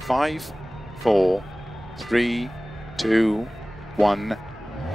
Five, four, three, two, one,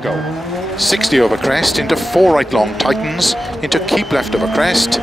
go. 60 over crest, into four right long tightens, into keep left over crest.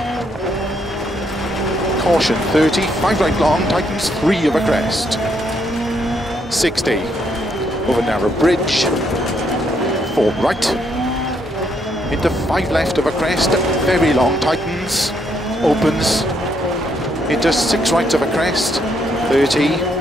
Caution 30, five right long tightens, three over crest. 60 over narrow bridge, four right, into five left over crest, very long tightens, opens, into six right over crest, 30,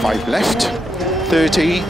five left, 30,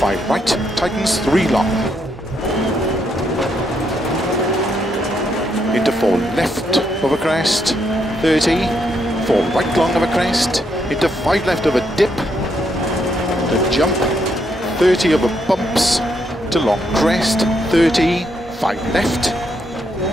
five right, tightens three long. Into four left over crest, 30, four right long over crest, into five left over dip, to jump, 30 over bumps, to long crest, 30, five left,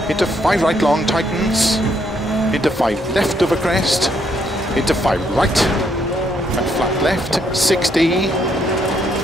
into five right long tightens, into five left over crest, into five right, and flat left, 60,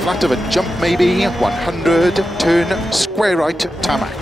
flat of a jump maybe, 100, turn, square right, tarmac.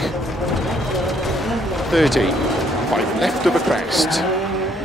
30, 5 left of a crest,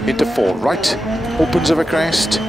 into 4 right, opens of a crest,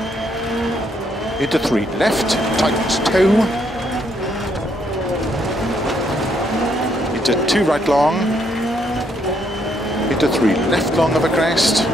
into 3 left, tightens toe, into 2 right long, into 3 left long of a crest,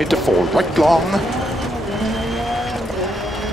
into four right long,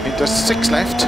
into six left,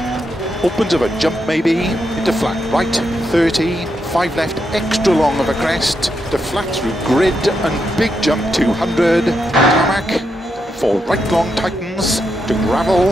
opens of a jump maybe, into flat right, 30, five left, extra long of a crest, to flat through grid and big jump 200, tarmac, four right long tightens, to gravel,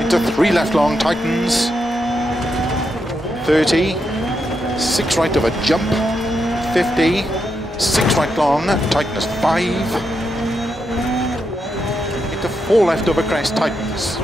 into three left long tightens, 30, six right of a jump, 50, six right long, tightness five, into four left over crest, tightens,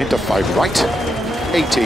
into five right, 80,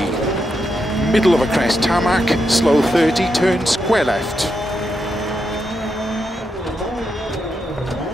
middle of a crest, tarmac, slow 30, turn square left,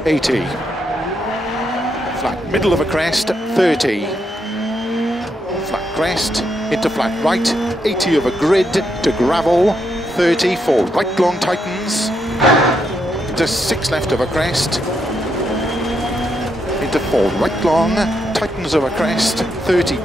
80, flat middle of a crest, 30, flat crest, into flat right, 80 over grid to gravel, 30 for right long tightens, into six left over crest, into four right long, tightens over crest, 30,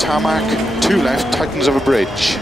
tarmac, two left, tightens over bridge,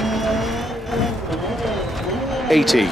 80,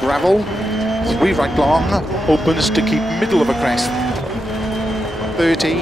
gravel, three right long, opens to keep middle of a crest, 30,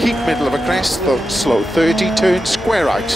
keep middle of a crest, slow 30, turn square right,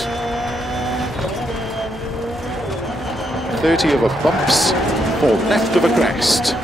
30 over bumps, four left of a crest,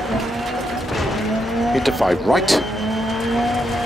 into five right,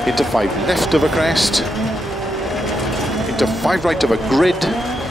into five left of a crest, into five right of a grid,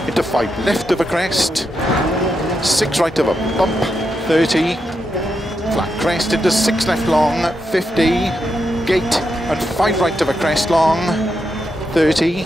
into five left of a crest, six right of a bump, 30, flat crest into six left long, 50, gate, and five right of a crest long, 30,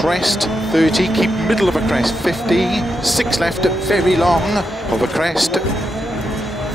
crest, 30, keep middle of a crest, 50, six left, very long, of a crest,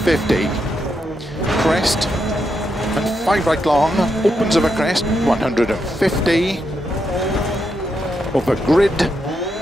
50, crest, and five right long, opens of a crest, 150, over grid,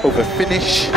over finish,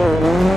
Música